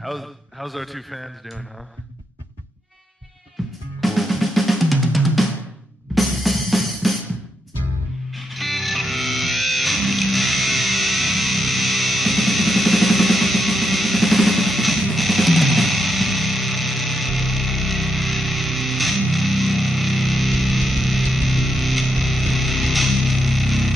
How's how's our two fans doing, huh?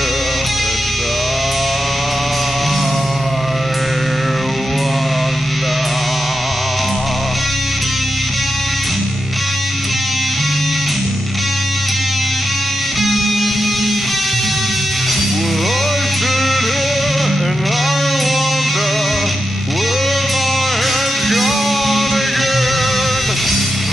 girl.